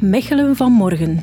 Mechelen van morgen.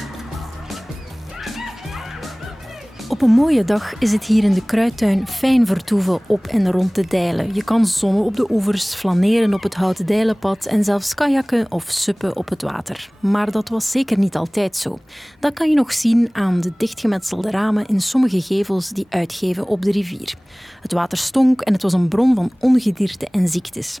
Op een mooie dag is het hier in de kruidtuin fijn vertoeven op en rond de Dijlen. Je kan zonnen op de oevers, flaneren op het houten Dijlenpad en zelfs kajakken of suppen op het water. Maar dat was zeker niet altijd zo. Dat kan je nog zien aan de dichtgemetselde ramen in sommige gevels die uitgeven op de rivier. Het water stonk en het was een bron van ongedierte en ziektes.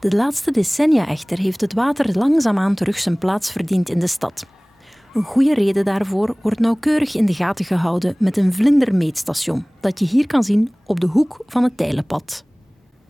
De laatste decennia echter heeft het water langzaamaan terug zijn plaats verdiend in de stad. Een goede reden daarvoor wordt nauwkeurig in de gaten gehouden met een vlindermeetstation dat je hier kan zien op de hoek van het Tijlenpad.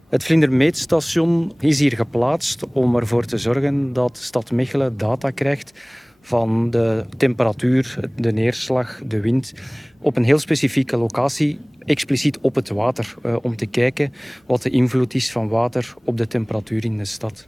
Het vlindermeetstation is hier geplaatst om ervoor te zorgen dat stad Mechelen data krijgt van de temperatuur, de neerslag, de wind op een heel specifieke locatie, expliciet op het water, eh, om te kijken wat de invloed is van water op de temperatuur in de stad.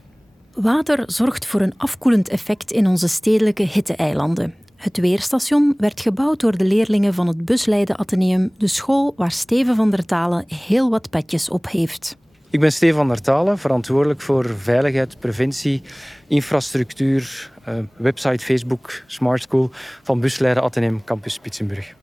Water zorgt voor een afkoelend effect in onze stedelijke hitteeilanden. Het weerstation werd gebouwd door de leerlingen van het Busleiden Atheneum, de school waar Steven van der Talen heel wat petjes op heeft. Ik ben Steven van der Talen, verantwoordelijk voor veiligheid, preventie, infrastructuur, eh, website, Facebook, Smart School van Busleiden Atheneum Campus Spitsenburg.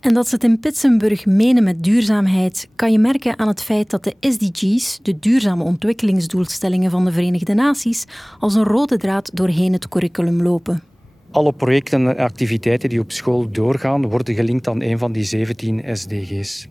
En dat ze het in Pitsenburg menen met duurzaamheid, kan je merken aan het feit dat de SDG's, de duurzame ontwikkelingsdoelstellingen van de Verenigde Naties, als een rode draad doorheen het curriculum lopen. Alle projecten en activiteiten die op school doorgaan, worden gelinkt aan een van die 17 SDG's.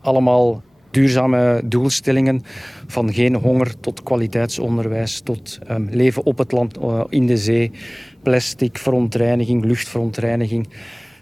Allemaal duurzame doelstellingen, van geen honger tot kwaliteitsonderwijs, tot um, leven op het land, uh, in de zee, plastic, verontreiniging, luchtverontreiniging.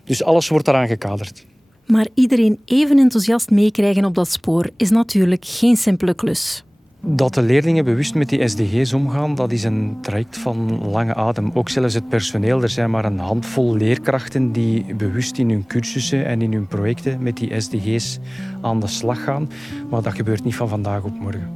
Dus alles wordt daaraan gekaderd. Maar iedereen even enthousiast meekrijgen op dat spoor is natuurlijk geen simpele klus. Dat de leerlingen bewust met die SDG's omgaan, dat is een traject van lange adem. Ook zelfs het personeel. Er zijn maar een handvol leerkrachten die bewust in hun cursussen en in hun projecten met die SDG's aan de slag gaan. Maar dat gebeurt niet van vandaag op morgen.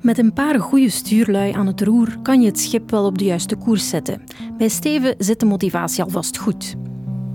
Met een paar goede stuurlui aan het roer kan je het schip wel op de juiste koers zetten. Bij Steven zit de motivatie alvast goed.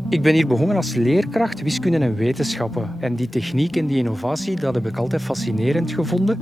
Ik ben hier begonnen als leerkracht wiskunde en wetenschappen. En die techniek en die innovatie, dat heb ik altijd fascinerend gevonden.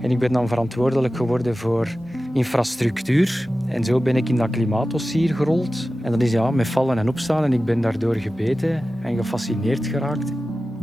En ik ben dan verantwoordelijk geworden voor infrastructuur. En zo ben ik in dat klimaatdossier gerold. En dat is ja, met vallen en opstaan. En ik ben daardoor gebeten en gefascineerd geraakt.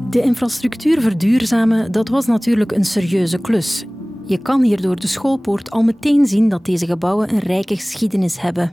De infrastructuur verduurzamen, dat was natuurlijk een serieuze klus. Je kan hier door de schoolpoort al meteen zien dat deze gebouwen een rijke geschiedenis hebben.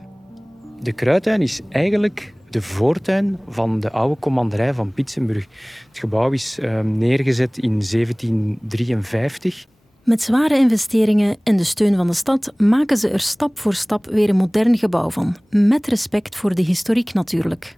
De Kruidtuin is eigenlijk de voortuin van de oude commanderij van Pitsenburg. Het gebouw is ehm, neergezet in 1753. Met zware investeringen en de steun van de stad maken ze er stap voor stap weer een modern gebouw van. Met respect voor de historiek natuurlijk.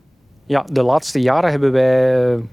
Ja, de laatste jaren hebben wij 1,2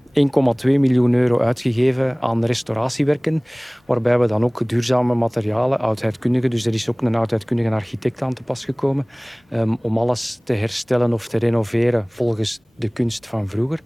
miljoen euro uitgegeven aan restauratiewerken, waarbij we dan ook duurzame materialen, oudheidkundigen, dus er is ook een oudheidkundige architect aan te pas gekomen, um, om alles te herstellen of te renoveren volgens de kunst van vroeger.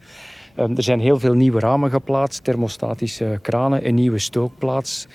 Um, er zijn heel veel nieuwe ramen geplaatst, thermostatische kranen, een nieuwe stookplaats,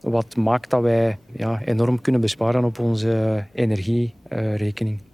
wat maakt dat wij ja, enorm kunnen besparen op onze energierekening.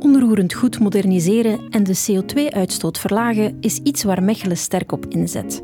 Onroerend goed moderniseren en de CO2-uitstoot verlagen is iets waar Mechelen sterk op inzet.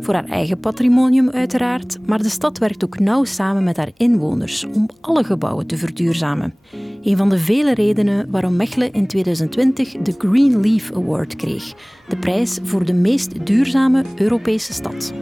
Voor haar eigen patrimonium uiteraard, maar de stad werkt ook nauw samen met haar inwoners om alle gebouwen te verduurzamen. Een van de vele redenen waarom Mechelen in 2020 de Green Leaf Award kreeg, de prijs voor de meest duurzame Europese stad.